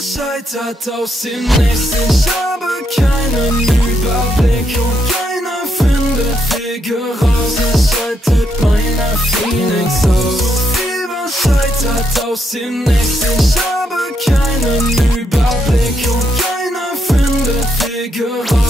scheitert aus dem Nichts. Ich habe keinen Überblick und keiner findet Wege raus. Es schaltet meine Phoenix aus. So scheitert aus dem Nichts. Ich habe keinen Überblick und keiner findet Wege raus.